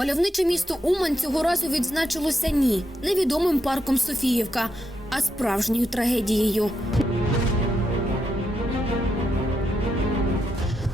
Мальовниче місто Умань цього разу відзначилося ні невідомим парком Софіївка, а справжньою трагедією.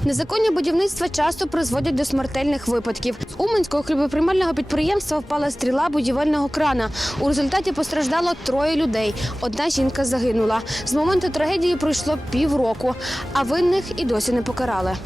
Незаконні будівництва часто призводять до смертельних випадків. З Уманського хлібоприймального підприємства впала стріла будівельного крана. У результаті постраждало троє людей. Одна жінка загинула. З моменту трагедії пройшло півроку, а винних і досі не покарали.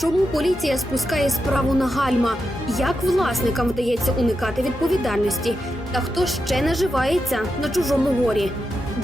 Чому поліція спускає справу на гальма? Як власникам вдається уникати відповідальності? Та хто ще наживається на чужому горі?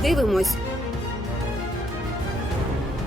Дивимось.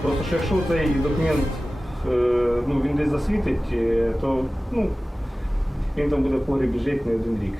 Просто що якщо цей документ е, ну, він десь засвітить, е, то ну, він там буде в погрібі жити не один рік.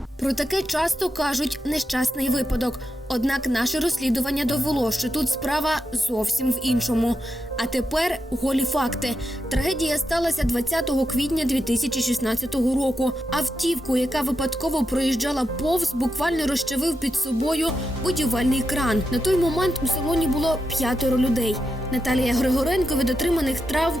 Про таке часто кажуть нещасний випадок. Однак наше розслідування довело, що тут справа зовсім в іншому. А тепер голі факти. Трагедія сталася 20 квітня 2016 року. Автівку, яка випадково проїжджала повз, буквально розчавив під собою будівельний кран. На той момент у салоні було п'ятеро людей. Наталія Григоренко від отриманих травм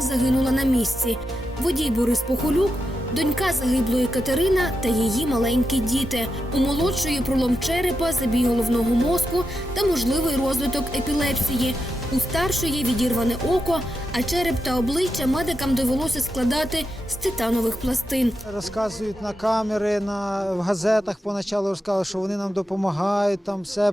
загинула на місці. Водій Борис Похолюк Донька загиблої Катерина та її маленькі діти. У молодшої пролом черепа, забій головного мозку та можливий розвиток епілепсії. У старшої відірване око, а череп та обличчя медикам довелося складати з титанових пластин. Розказують на камери, на в газетах поначалу розказували, що вони нам допомагають, там все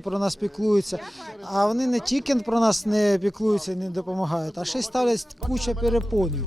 про нас піклуються. А вони не тільки про нас не піклуються не допомагають, а ще й ставлять куча перепонів.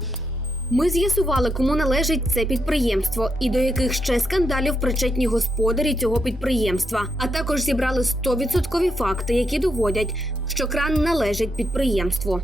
Ми з'ясували, кому належить це підприємство і до яких ще скандалів причетні господарі цього підприємства. А також зібрали 100% факти, які доводять, що кран належить підприємству.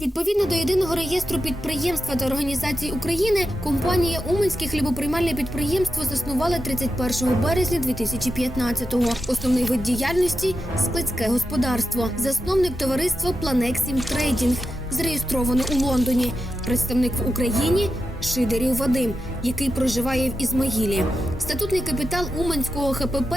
Відповідно до єдиного реєстру підприємства та організацій України, компанія Уманське хлібоприймальне підприємство заснувала 31 березня 2015-го. Основний вид діяльності складське господарство. Засновник товариства Планексім Трейдінг, зареєстроване у Лондоні. Представник в Україні Шидерів Вадим, який проживає в Ізмаїлі. Статутний капітал Уманського ХПП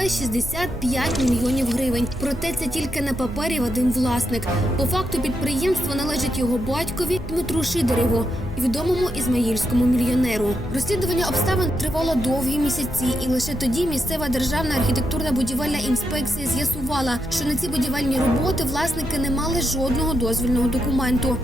65 мільйонів гривень. Проте це тільки на папері Вадим власник. По факту підприємство належить його батькові Дмитру Шидереву, відомому ізмаїльському мільйонеру. Розслідування обставин тривало довгі місяці, і лише тоді місцева державна архітектурна будівельна інспекція з'ясувала, що на ці будівельні роботи власники не мали жодного дозвільного документу.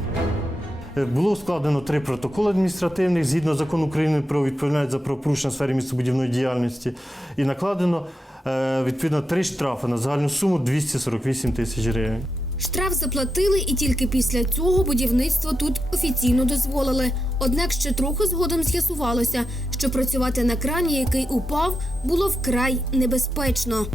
Е, Було складено три протоколи адміністративних згідно закону України про відповідальність за правопорушення в сфері містобудівної діяльності і накладено е, відповідно три штрафи на загальну суму 248 тисяч гривень. Штраф заплатили, і тільки після цього будівництво тут офіційно дозволили. Однак ще трохи згодом з'ясувалося, що працювати на крані, який упав, було вкрай небезпечно.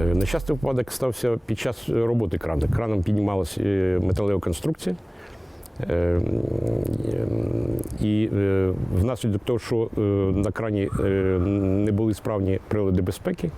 Е, Нещасний випадок стався під час роботи крану. Краном піднімалася металева конструкція. Е, м, І е, внаслідок того, що е, на крані е, не були справні прилади безпеки,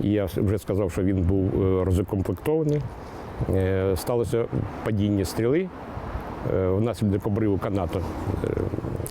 і я вже сказав, що він був розкомплектований, сталося падіння стріли внаслідок обриву канату.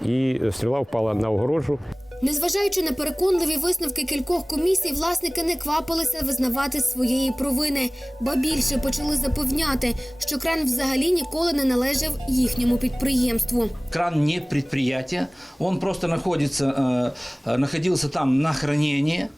І стріла впала на огорожу. Незважаючи на переконливі висновки кількох комісій, власники не квапилися визнавати своєї провини, ба більше почали запевняти, що кран взагалі ніколи не належав їхньому підприємству. Кран не предприятие, он просто находится, э, э, находился там на хранении.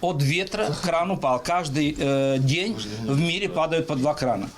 От ветра кран упал. Каждый э, день в мире падают по два крана.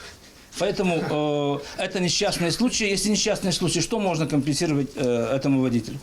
Поэтому э, это несчастные случаи. Если несчастные случаи, что можно компенсировать э, этому водителю?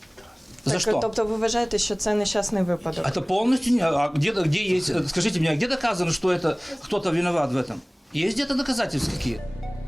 За Так, что? Тобто ви вважаєте, що це нещасний випадок? Это полностью... не- А где, где есть... э, Скажите мне, а где доказано, что это кто-то виноват в этом? Есть где-то доказательства какие?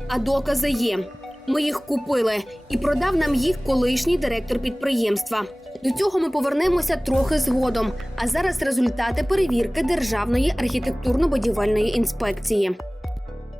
А докази є. Ми їх купили і продав нам їх колишній директор підприємства. До цього ми повернемося трохи згодом. А зараз результати перевірки Державної архітектурно-будівельної інспекції.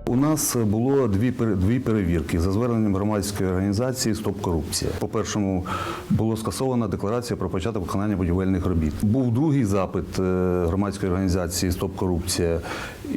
У нас було дві дві перевірки за зверненням громадської організації Стоп корупція. По першому було скасована декларація про початок виконання будівельних робіт. Був другий запит е, громадської організації Стоп корупція,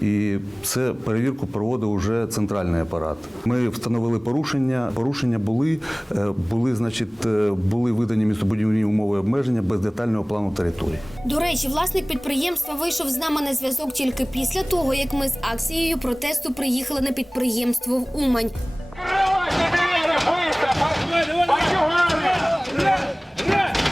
і це перевірку проводив уже центральний апарат. Ми встановили порушення. Порушення були, е, були, значить, е, були видані містобудівні умови обмеження без детального плану території. До речі, власник підприємства вийшов з нами на зв'язок тільки після того, як ми з акцією протесту приїхали на підприємство в Умань.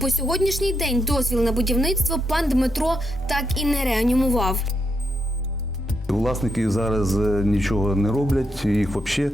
По сьогоднішній день дозвіл на будівництво пан Дмитро так і не реанімував. Власники зараз е, нічого не роблять. Їх взагалі,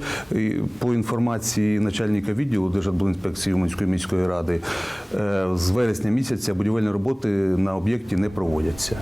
по інформації начальника відділу Держадмінспекції Уманської міської ради, е, з вересня місяця будівельні роботи на об'єкті не проводяться.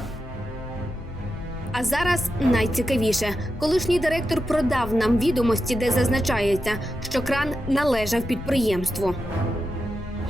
А зараз найцікавіше. Колишній директор продав нам відомості, де зазначається, що кран належав підприємству.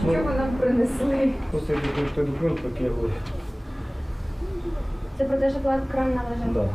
Що ви нам принесли? Просто той документ покинули. Це про те, що кран належав. Да.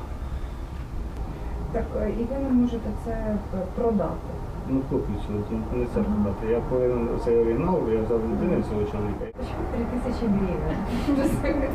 Так, е, і ви не можете це е, продати. Ну, копію цього, то не це продати. Я повинен цей оригінал, я взяв людини цього чоловіка. Три тисячі гривень.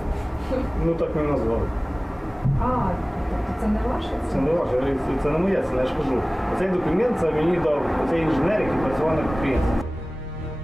Ну так ми назвали. А, тобто це не ваше? Це не ваше, це не моє, це не я ж кажу. Цей документ це мені дав цей інженер, який працював на підприємстві.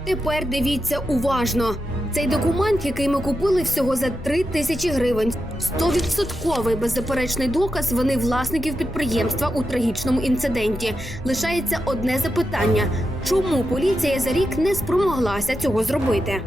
Тепер дивіться уважно. Цей документ, який ми купили всього за три тисячі гривень, стовідсотковий беззаперечний доказ вини власників підприємства у трагічному інциденті. Лишається одне запитання: чому поліція за рік не спромоглася цього зробити?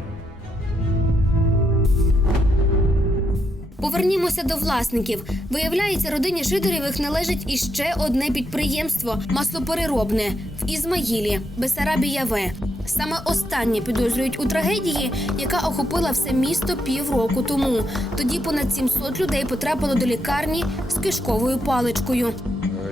Повернімося до власників. Виявляється, родині Шидорєвих належить іще одне підприємство маслопереробне в Ізмаїлі, Бесарабія В. Саме останні підозрюють у трагедії, яка охопила все місто півроку тому. Тоді понад 700 людей потрапило до лікарні з кишковою паличкою.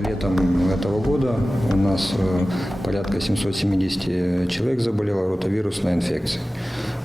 Летом этого года у нас э, порядка 770 человек заболело ротовирусной инфекцией.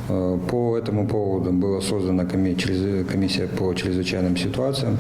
Э, По этому поводу была создана коми- чрез- комиссия по чрезвычайным ситуациям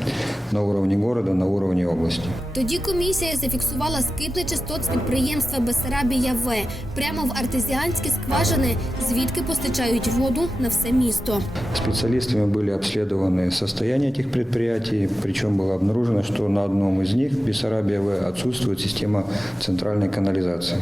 на уровне города, на уровне области. Тоді комісія зафіксувала скид нечистот з підприємства Бесарабія В прямо в артезіанські скважини, звідки постачають воду на все місто. Специалистами были обследованы состояние этих предприятий, причем было обнаружено, что на одном из них, Бессарабия В, отсутствует система центральной канализации.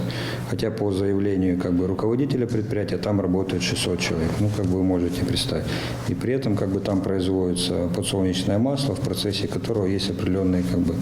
Хотя по заявлению как бы, руководителя предприятия там работает 600 Человек. Ну, как вы можете представить. И при этом как бы, там производится подсолнечное масло, в процессе которого есть определенные как бы,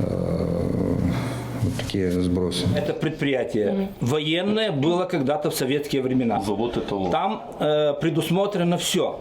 э, вот такие сбросы. Это предприятие военное было когда-то в советские времена. Завод это Там э, предусмотрено все.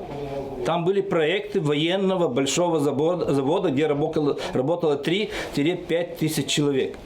Там были проекты военного большого завода, завода где работало, работало 3-5 тысяч человек.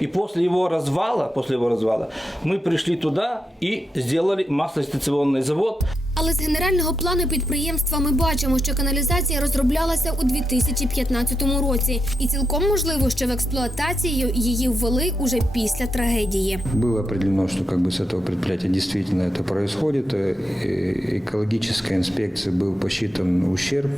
И после его развала, после его развала, мы пришли туда и сделали маслостационный завод. Але з генерального плану підприємства ми бачимо, що каналізація розроблялася у 2015 році, і цілком можливо, що в експлуатацію її ввели уже після трагедії. Было определено, что как бы с этого предприятия действительно это происходит. Э, и Экологической инспекции был посчитан ущерб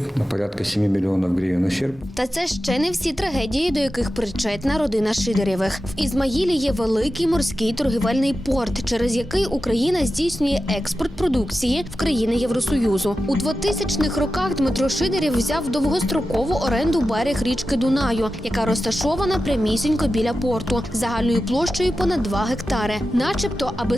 на порядка 7 миллионов гривен ущерб. Та це ще не всі трагедії, до яких причетна родина Шидерєвих. В Ізмаїлі є великий морський торгівельний порт, через який Україна здійснює експорт продукції в країни Євросоюзу. У 2000-х роках Дмитро Шидерєв взяв довгострокову оренду берег річки Дунаю, яка розташована прямісінько біля порту, загальною площею понад 2 гектари, начебто, аби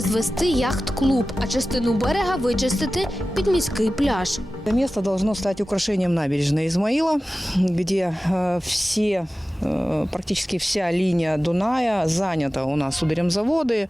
звести яхт-клуб, а частину берега вичистити під міський пляж. Это место должно стать украшением набережной Измаила, где э, все э, практически вся линия Дуная занята у нас судоремзаводы,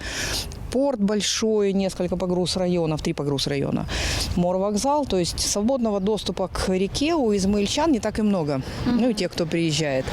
порт большой, несколько погруз районов, три погруз района, морвокзал, то есть свободного доступа к реке у измаильчан не так и много, ну и те, кто приезжает.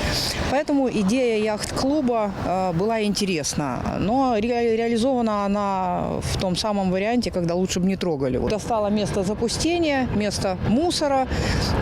Поэтому идея яхт-клуба э, была интересна, но ре- реализована она в том самом варианте, когда лучше бы не трогали. Вот. Это стало место запустения, место мусора,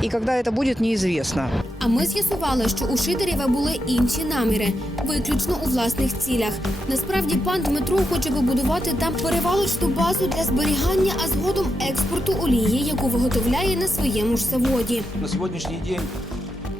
и когда это будет, неизвестно. А ми з'ясували, що у Шидерєва були інші наміри, виключно у власних цілях. Насправді пан Дмитро хоче побудувати там перевалочну базу для зберігання, а згодом експорту олії, яку виготовляє на своєму ж заводі. На сегодняшний день,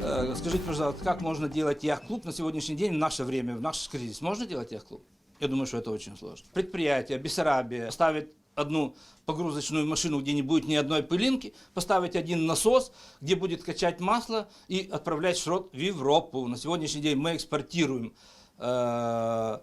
э, скажите, пожалуйста, как можно делать яхт-клуб на сегодняшний день в наше время, в наш кризис? Можно делать яхт-клуб? Я думаю, что это очень сложно. Предприятие Бессарабия ставит одну погрузочную машину, где не будет ни одной пылинки, поставить один насос, где будет качать масло и отправлять шрот в Европу. На сегодняшний день мы экспортируем э,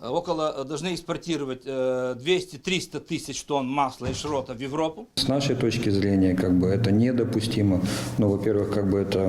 около, должны экспортировать э, 200-300 тысяч тонн масла и шрота в Европу. С нашей точки зрения, как бы это недопустимо. Ну, во-первых, как бы это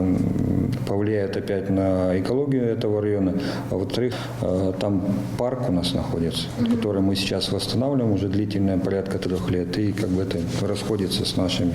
повлияет опять на экологию этого района, а во-вторых, э, там парк у нас находится, который мы сейчас восстанавливаем уже длительное порядка трех лет, и как бы это расходится с нашими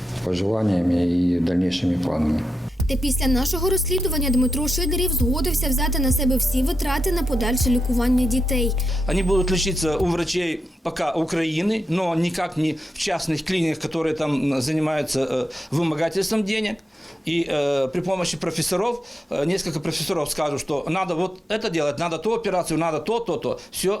пожеланиями и дальнейшими планами. Та після нашого розслідування Дмитро Шидерів згодився взяти на себе всі витрати на подальше лікування дітей. Они будут лечиться у врачей пока Украины, но никак не в частных клиниках, которые там м, занимаются э, вымогательством денег. И э, при помощи профессоров, э, несколько профессоров скажут, что надо вот это делать, надо ту операцию, надо то, то, то. Все,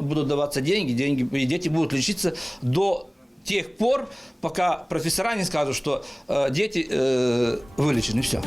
будут даваться деньги, деньги, и дети будут лечиться до тех пор, пока профессора не скажут, что э, дети э, вылечены. Все.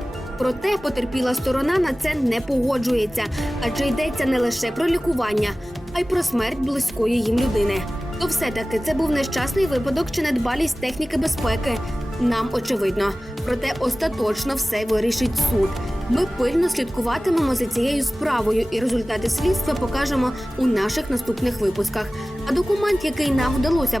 Проте потерпіла сторона на це не погоджується, адже йдеться не лише про лікування, а й про смерть близької їм людини. То все-таки це був нещасний випадок чи недбалість техніки безпеки. Нам очевидно. Проте остаточно все вирішить суд. Ми пильно слідкуватимемо за цією справою, і результати слідства покажемо у наших наступних випусках. А документ, який нам вдалося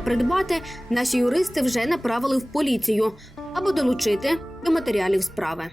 придбати, наші юристи вже направили в поліцію, або долучити до матеріалів справи.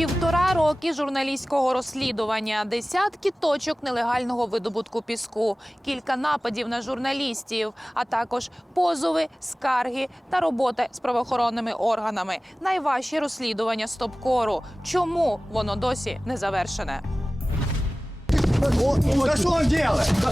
Півтора роки журналістського розслідування, десятки точок нелегального видобутку піску, кілька нападів на журналістів, а також позови, скарги та роботи з правоохоронними органами. Найважче розслідування стопкору. Чому воно досі не завершене?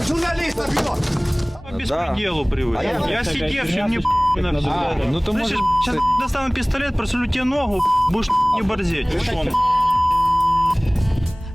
Журналиста бьет! Беспределу привык. я сидевший, мне на все. ну то Слышишь, сейчас достану пистолет, просулю тебе ногу, будешь не борзеть.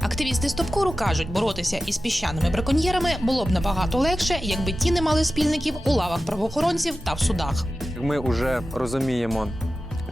Активісти стопкору кажуть, боротися із піщаними браконьєрами було б набагато легше, якби ті не мали спільників у лавах правоохоронців та в судах. Ми вже розуміємо.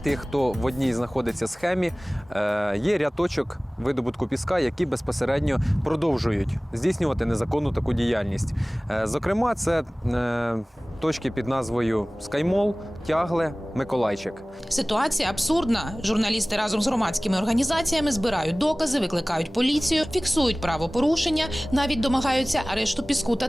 Тих, хто в одній знаходиться схемі, е, є ряд точок видобутку піска, які безпосередньо продовжують здійснювати незаконну таку діяльність. Е, Зокрема, це е, точки під назвою Скаймол, Тягле, Миколайчик. Ситуація абсурдна. Журналісти разом з громадськими організаціями збирають докази, викликають поліцію, фіксують правопорушення, навіть домагаються арешту піску та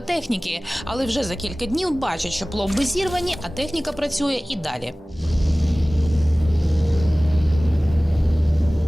техніки. Але вже за кілька днів бачать, що пломби зірвані, а техніка працює і далі.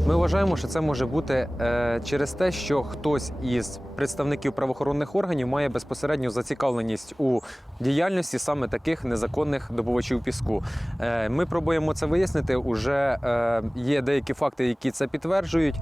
Ми вважаємо, що це може бути е, через те, що хтось із представників правоохоронних органів має безпосередню зацікавленість у діяльності саме таких незаконних добувачів піску. Е, ми пробуємо це вияснити. Уже е, є деякі факти, які це підтверджують.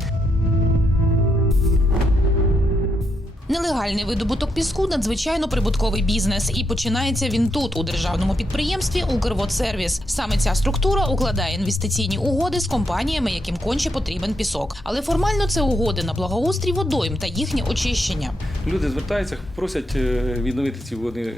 Нелегальний видобуток піску надзвичайно прибутковий бізнес, і починається він тут, у державному підприємстві Укрводсервіс. Саме ця структура укладає інвестиційні угоди з компаніями, яким конче потрібен пісок. Але формально це угоди на благоустрій водойм та їхнє очищення. Люди звертаються, просять е, відновити ці водні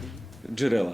джерела.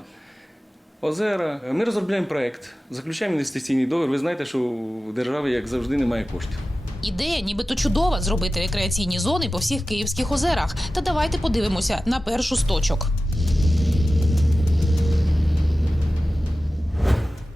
Озера. Ми розробляємо проект, заключаємо інвестиційний договір. Ви знаєте, що у держави, як завжди, немає коштів. Ідея, нібито чудова, зробити рекреаційні зони по всіх київських озерах. Та давайте подивимося на першу з точок.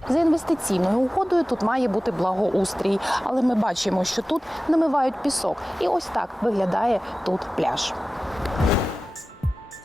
За інвестиційною угодою тут має бути благоустрій, але ми бачимо, що тут намивають пісок, і ось так виглядає тут пляж.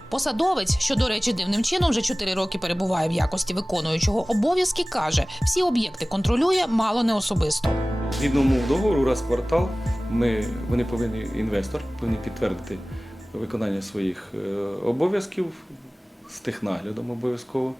Посадовець, що, до речі, дивним чином вже 4 роки перебуває в якості виконуючого обов'язки, каже, всі об'єкти контролює мало не особисто. Згідно умов договору, раз в квартал ми, вони повинні, інвестор повинні підтвердити виконання своїх е, обов'язків з технаглядом обов'язково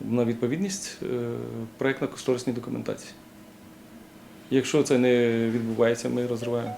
на відповідність е, проєктно-кошторисній документації. Якщо це не відбувається, ми розриваємо.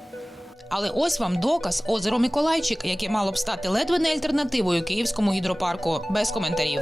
Але ось вам доказ озеро Миколайчик, яке мало б стати ледве не альтернативою київському гідропарку. Без коментарів.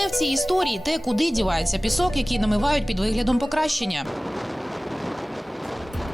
Головне в цій історії те, куди дівається пісок, який намивають під виглядом покращення.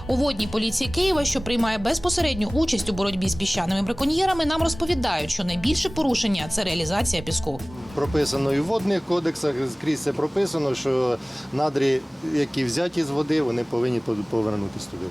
У водній поліції Києва, що приймає безпосередню участь у боротьбі з піщаними браконьєрами, нам розповідають, що найбільше порушення це реалізація піску. Прописано і в водних кодексах, скрізь це прописано, що надрі, які взяті з води, вони повинні повернутися туди.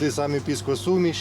Ті самі піскосуміш,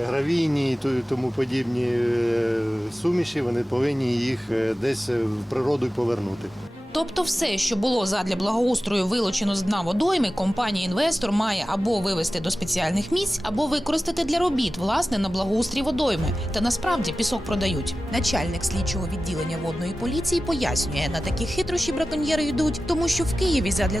гравійні і тому подібні е, суміші, вони повинні їх е, десь в природу повернути. Тобто, все, що було задля благоустрою вилучено з дна водойми, компанія інвестор має або вивезти до спеціальних місць, або використати для робіт власне на благоустрій водойми. Та насправді пісок продають. Начальник слідчого відділення водної поліції пояснює, на такі хитрощі браконьєри йдуть, тому що в Києві задля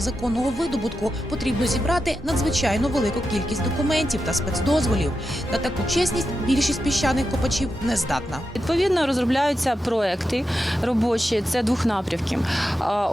законного видобутку потрібно зібрати надзвичайно велику кількість документів та спецдозволів. На таку чесність більшість піщаних копачів не здатна. Відповідно, розробляються проекти робочі. Це двох напрямків.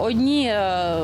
Одні, е,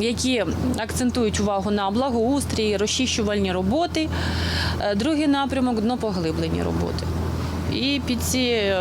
які акцентують увагу на благоустрій, розчищувальні роботи. Е, Другий напрямок днопоглиблені роботи. І під ці е,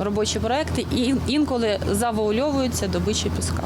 робочі проекти інколи завуальовуються добичі піска.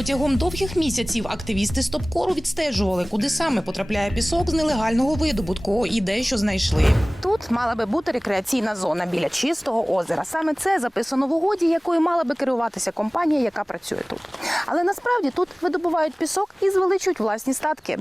Протягом довгих місяців активісти Стопкору відстежували, куди саме потрапляє пісок з нелегального видобутку і де що знайшли. Тут мала би бути рекреаційна зона біля чистого озера. Саме це записано в угоді, якою мала би керуватися компанія, яка працює тут. Але насправді тут видобувають пісок і звеличують власні статки.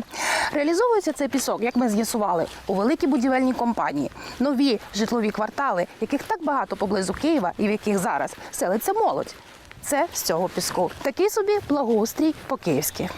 Реалізовується цей пісок, як ми з'ясували, у великій будівельній компанії, нові житлові квартали, яких так багато поблизу Києва і в яких зараз селиться молодь. Це з цього піску. Такий собі благоустрій по-київськи.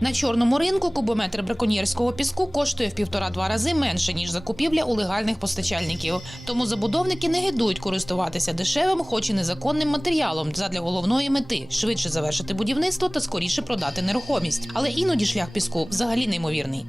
На чорному ринку кубометр браконьєрського піску коштує в півтора-два рази менше ніж закупівля у легальних постачальників. Тому забудовники не гидують користуватися дешевим, хоч і незаконним матеріалом задля головної мети швидше завершити будівництво та скоріше продати нерухомість. Але іноді шлях піску взагалі неймовірний.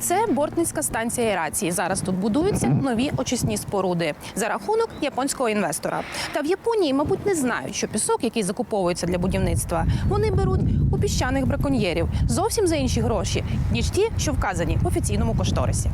Це бортницька станція аерації. Зараз тут будуються нові очисні споруди за рахунок японського інвестора. Та в Японії, мабуть, не знають, що пісок, який закуповується для будівництва, вони беруть у піщаних браконьєрів зовсім за інші гроші, ніж ті, що вказані в офіційному кошторисі.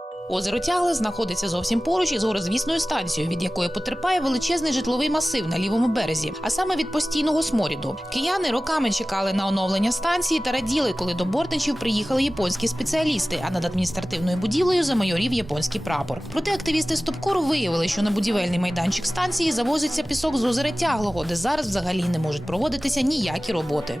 Озеро Тягле знаходиться зовсім поруч із горизвісною станцією, від якої потерпає величезний житловий масив на лівому березі, а саме від постійного сморіду. Кияни роками чекали на оновлення станції та раділи, коли до бортничів приїхали японські спеціалісти, а над адміністративною будівлею замайорів японський прапор. Проте активісти Стопкору виявили, що на будівельний майданчик станції завозиться пісок з озера Тяглого, де зараз взагалі не можуть проводитися ніякі роботи.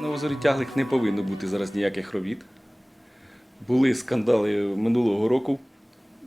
На озері Тяглик не повинно бути зараз ніяких робіт. Були скандали минулого року.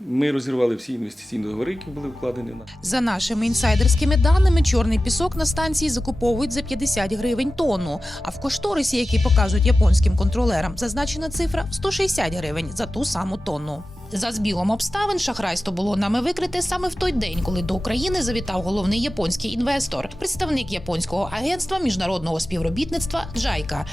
Ми розірвали всі інвестиційні договори, які були вкладені на. За нашими інсайдерськими даними, чорний пісок на станції закуповують за 50 гривень тонну. А в кошторисі, який показують японським контролерам, зазначена цифра 160 гривень за ту саму тонну. За збігом обставин шахрайство було нами викрите саме в той день, коли до України завітав головний японський інвестор, представник японського агентства міжнародного співробітництва Джайка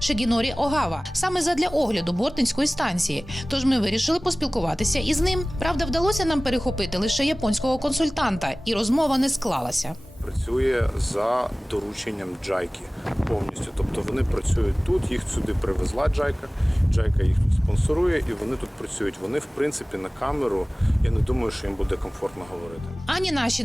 Шегінорі Огава, саме задля огляду бортницької станції. Тож ми вирішили поспілкуватися із ним. Правда, вдалося нам перехопити лише японського консультанта, і розмова не склалася. працює за дорученням Джайки повністю. Тобто вони працюють тут, їх сюди привезла Джайка. Джайка їх тут спонсорує, і вони тут працюють. Вони, в принципі, на камеру. Я не думаю, що їм буде комфортно говорити. Ані наші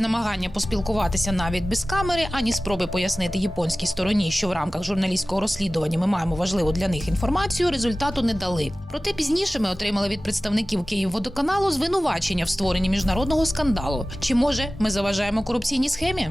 намагання поспілкуватися навіть без камери, ані спроби пояснити японській стороні, що в рамках журналістського розслідування ми маємо важливу для них інформацію, результату не дали. Проте пізніше ми отримали від представників Київводоканалу звинувачення в створенні міжнародного скандалу. Чи може ми заважаємо корупційній схемі?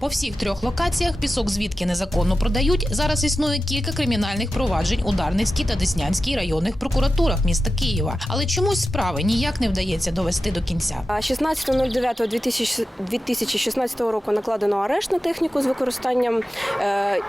По всіх трьох локаціях пісок звідки незаконно продають. Зараз існує кілька кримінальних проваджень у Дарницькій та Деснянській районних прокуратурах міста Києва. Але чомусь справи ніяк не вдається довести до кінця. 16.09.2016 року накладено арешт на техніку з використанням е,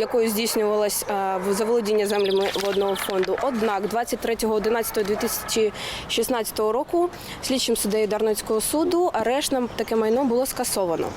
якою здійснювалось е, заволодіння землями водного фонду. Однак 23.11.2016 року слідчим суддею Дарницького суду арешт на таке майно було скасовано.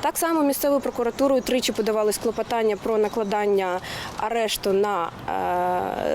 Так само місцевою прокуратурою тричі подавались клопотання про накладання арешту на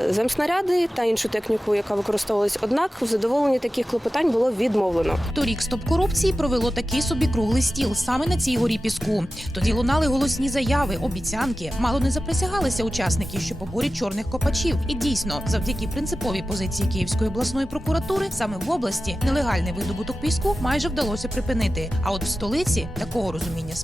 е, земснаряди та іншу техніку, яка використовувалась. Однак у задоволенні таких клопотань було відмовлено. Торік стоп корупції провело такий собі круглий стіл саме на цій горі піску. Тоді лунали голосні заяви, обіцянки. Мало не заприсягалися учасники, що поборють чорних копачів. І дійсно, завдяки принциповій позиції Київської обласної прокуратури, саме в області нелегальний видобуток піску майже вдалося припинити. А от в столиці такого розуміння з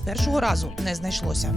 першого разу не знайшлося.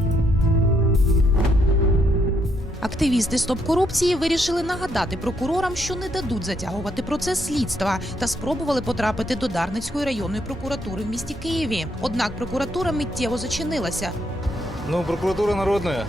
Активісти стоп корупції вирішили нагадати прокурорам, що не дадуть затягувати процес слідства та спробували потрапити до Дарницької районної прокуратури в місті Києві. Однак прокуратура миттєво зачинилася. Ну, прокуратура народная.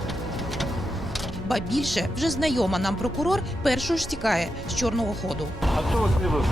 Ба більше вже знайома нам прокурор першою ж тікає з чорного ходу. А кто вас привез?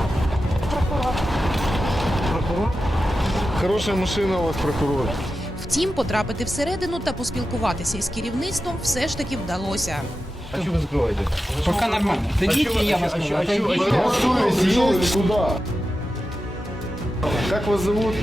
Прокурор. Хорошая машина у вас, прокурор. Втім, потрапити всередину та поспілкуватися із керівництвом все ж таки вдалося. А что вы закрываете? Пока нормально. тоді я вас. Совесть куда? Как вас зовут?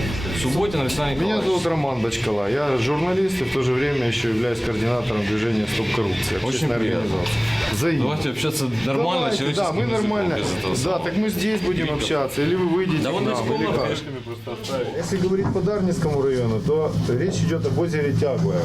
Субботин Александр Меня зовут Роман Бачкала. Я журналист и в то же время еще являюсь координатором движения «Стоп коррупции». Общественная приятно. организация. Взаимно. Давайте общаться нормально, Давайте, да, человеческим мы языком, нормально. без этого Да, самого. так мы здесь будем Видно. общаться, или вы выйдете Да к вон нам, из или комнаты. как? просто оставить. Если говорить по Дарницкому району, то речь идет об озере Тяглое.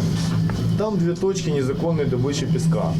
Там две точки незаконной добычи песка.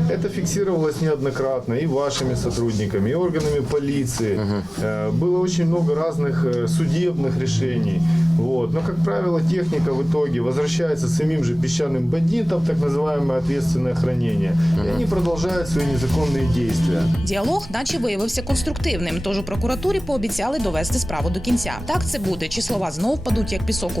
Это фиксировалось неоднократно и вашими сотрудниками, и органами полиции. Э, Было очень много разных э, судебных решений. Вот. Но, как правило, техника в итоге возвращается самим же песчаным бандитам, так называемое ответственное хранение. И они продолжают свои незаконные действия. Діалог, наче виявився конструктивним, тож у прокуратурі пообіцяли довести справу до кінця. Так це буде, чи слова знов впадуть як пісок у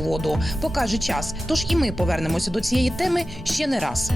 воду. Покаже час. Тож і ми повернемося до цієї теми ще не раз.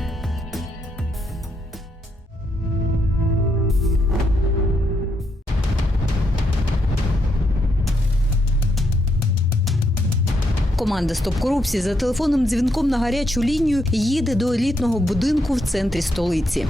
Команда Стоп корупції за телефонним дзвінком на гарячу лінію їде до елітного будинку в центрі столиці.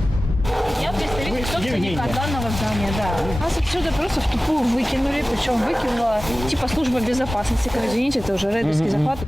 Я представитель собственника данного здания, да. Нас отсюда просто в тупую выкинули, причем выкинула типа служба безопасности. Извините, это уже рейдерский захват.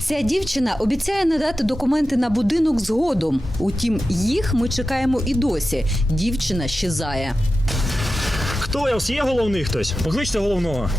Ця дівчина обіцяє надати документи на будинок згодом. Утім, їх ми чекаємо і досі. Дівчина щезає. Хто у вас є головний хтось? Покличте головного.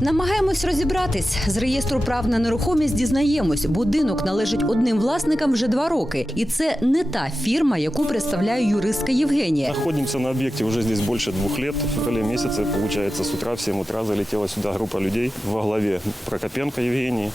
Намагаємось розібратись. З реєстру прав на нерухомість дізнаємось, будинок належить одним власникам вже два роки, і це не та фірма, яку представляє юристка Євгенія. Находимся на объекте уже здесь больше двух лет. В феврале месяце, получается, с утра в 7 утра залетела сюда группа людей во главе Прокопенко Евгении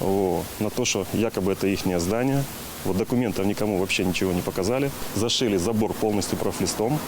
о, на то, что якобы это их здание. Вот документов никому вообще ничего не показали. Зашили забор полностью профлистом.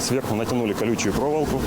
Сверху натянули колючую проволоку.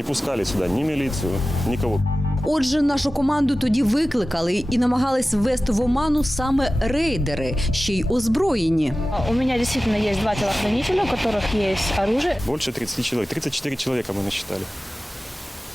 Не пускали сюда ні міліцію, нікого. Отже, нашу команду тоді викликали і намагались ввести в оману саме рейдери, ще й озброєні. У мене дійсно є два телохранителя, у яких є оружие. Більше 30 чоловік, 34 чоловіка ми насчитали.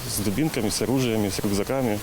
З дубинками, з оружиями, з рюкзаками,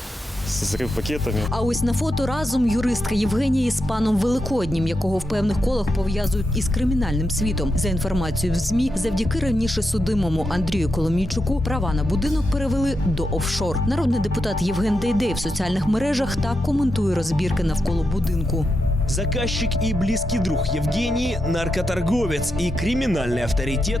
с взрыв-пакетами. А ось на фото разом юристка Євгенія з паном Великоднім, якого в певних колах пов'язують із кримінальним світом. За інформацією в змі, завдяки раніше судимому Андрію Коломійчуку права на будинок перевели до офшор. Народний депутат Євген Дейдей в соціальних мережах так коментує розбірки навколо будинку. Заказчик и близкий друг Евгении, наркоторговец и криминальный авторитет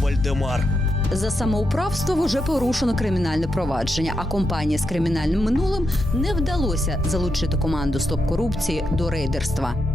Вальдемар. За самоуправство вже порушено кримінальне провадження, а компанія з кримінальним минулим не вдалося залучити команду стоп корупції до рейдерства.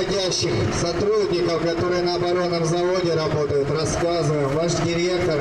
Для выходящих сотрудников, которые на оборонном заводе работают, рассказываем, ваш директор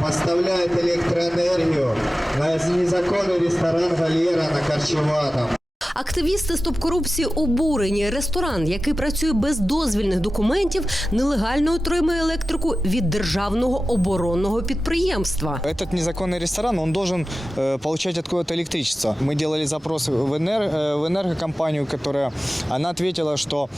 поставляет электроэнергию на незаконный ресторан «Вольера» на Корчеватом. Активісти стоп корупції обурені. Ресторан, який працює без дозвільних документів, нелегально отримує електрику від державного оборонного підприємства. Этот незаконный ресторан, он должен э, получать откуда-то электричество. Мы делали запрос в, энер- э, в энергокомпанию, которая, она ответила, что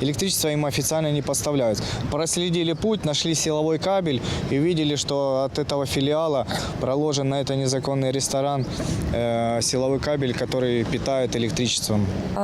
электричество им официально не поставляют. Проследили путь, нашли силовой кабель и видели, что от этого филиала проложен на этот незаконный ресторан э, силовой кабель, который питает электричеством.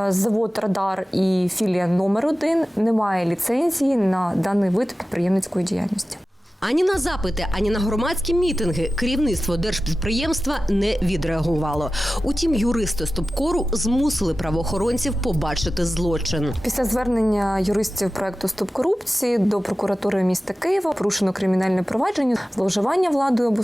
Е, Завод Радар і філія номер один не має ліцензії на даний вид підприємницької діяльності. Ані на запити, ані на громадські мітинги керівництво держпідприємства не відреагувало. Утім, юристи стопкору змусили правоохоронців побачити злочин. Після звернення юристів проекту Стоп корупції до прокуратури міста Києва порушено кримінальне провадження зловживання владою або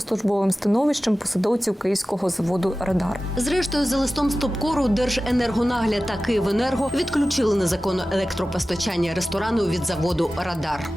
службовим становищем посадовців київського заводу Радар. Зрештою, за листом стопкору Держенергонагляд та Київенерго відключили незаконне електропостачання ресторану від заводу Радар.